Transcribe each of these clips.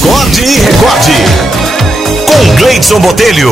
Acorde e recorde. Com Gleidson Botelho.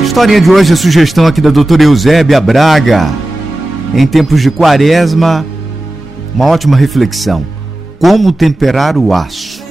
A historinha de hoje é sugestão aqui da doutora Eusébia Braga. Em tempos de quaresma, uma ótima reflexão. Como temperar o aço?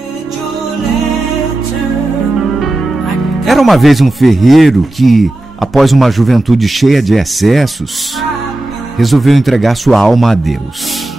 Era uma vez um ferreiro que, após uma juventude cheia de excessos, resolveu entregar sua alma a Deus.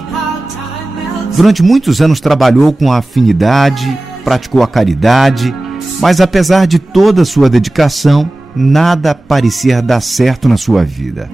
Durante muitos anos trabalhou com afinidade, praticou a caridade, mas apesar de toda a sua dedicação, nada parecia dar certo na sua vida.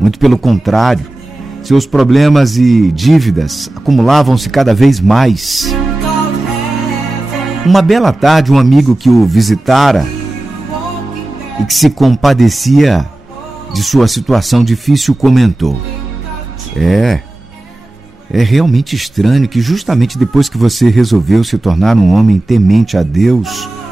Muito pelo contrário, seus problemas e dívidas acumulavam-se cada vez mais. Uma bela tarde, um amigo que o visitara e que se compadecia de sua situação difícil comentou: É, é realmente estranho que, justamente depois que você resolveu se tornar um homem temente a Deus,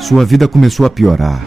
sua vida começou a piorar.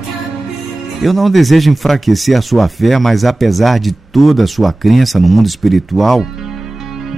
Eu não desejo enfraquecer a sua fé, mas apesar de toda a sua crença no mundo espiritual,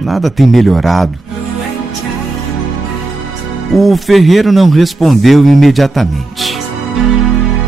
nada tem melhorado. O ferreiro não respondeu imediatamente.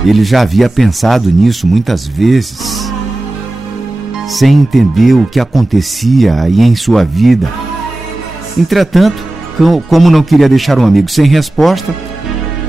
Ele já havia pensado nisso muitas vezes, sem entender o que acontecia aí em sua vida. Entretanto, como não queria deixar um amigo sem resposta,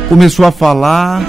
começou a falar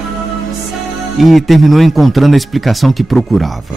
e terminou encontrando a explicação que procurava.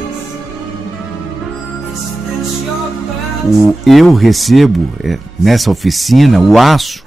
O eu recebo é, nessa oficina o aço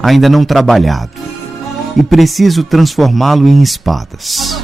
ainda não trabalhado e preciso transformá-lo em espadas.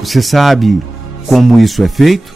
Você sabe como isso é feito?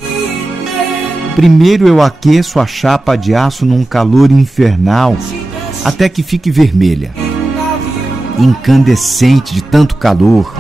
Primeiro eu aqueço a chapa de aço num calor infernal até que fique vermelha, incandescente de tanto calor.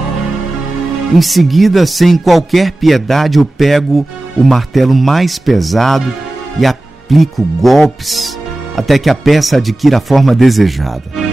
Em seguida, sem qualquer piedade, eu pego o martelo mais pesado e aplico golpes até que a peça adquira a forma desejada.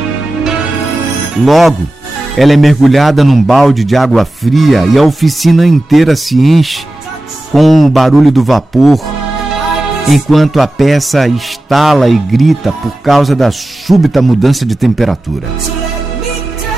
Logo, ela é mergulhada num balde de água fria e a oficina inteira se enche com o barulho do vapor, enquanto a peça estala e grita por causa da súbita mudança de temperatura.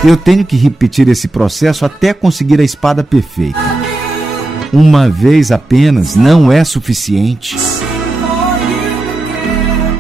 Eu tenho que repetir esse processo até conseguir a espada perfeita. Uma vez apenas não é suficiente.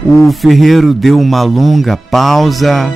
O ferreiro deu uma longa pausa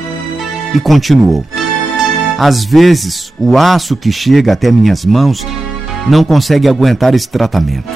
e continuou. Às vezes, o aço que chega até minhas mãos não consegue aguentar esse tratamento.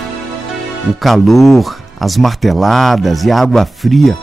O calor, as marteladas e a água fria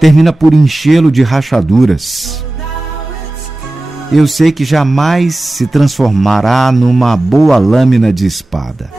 termina por enchê-lo de rachaduras. Eu sei que jamais se transformará numa boa lâmina de espada.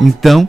Então,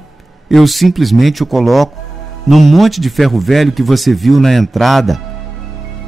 eu simplesmente o coloco num monte de ferro velho que você viu na entrada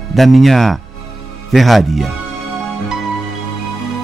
da minha ferraria.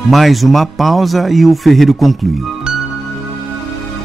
Mais uma pausa e o ferreiro concluiu.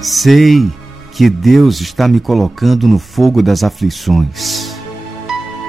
Sei que Deus está me colocando no fogo das aflições.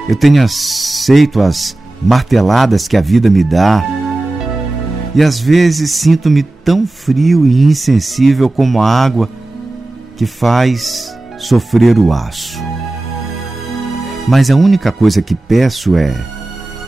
Eu tenho aceito as marteladas que a vida me dá. E às vezes sinto-me tão frio e insensível como a água que faz sofrer o aço. Mas a única coisa que peço é: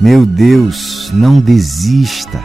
meu Deus, não desista,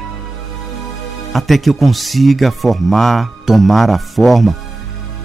até que eu consiga formar, tomar a forma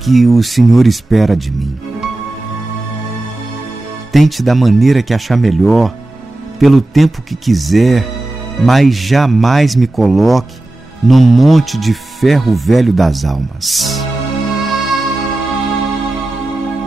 que o Senhor espera de mim. Tente da maneira que achar melhor, pelo tempo que quiser, mas jamais me coloque num monte de ferro velho das almas.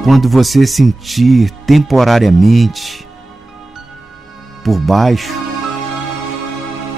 Quando você sentir temporariamente por baixo,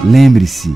lembre-se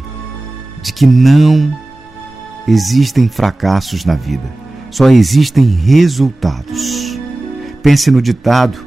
de que não existem fracassos na vida, só existem resultados. Pense no ditado: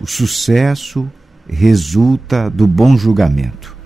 o sucesso resulta do bom julgamento.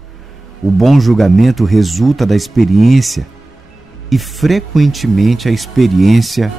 O bom julgamento resulta da experiência e frequentemente a experiência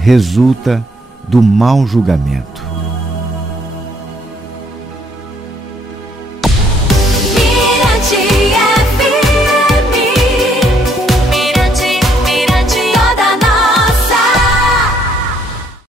resulta do mau julgamento.